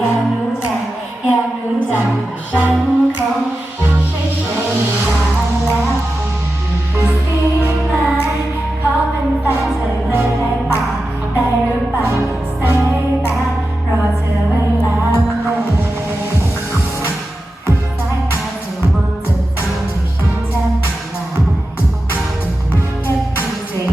อยากรู้จักอยากรู้จักฉันคงไม่เคย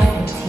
Island.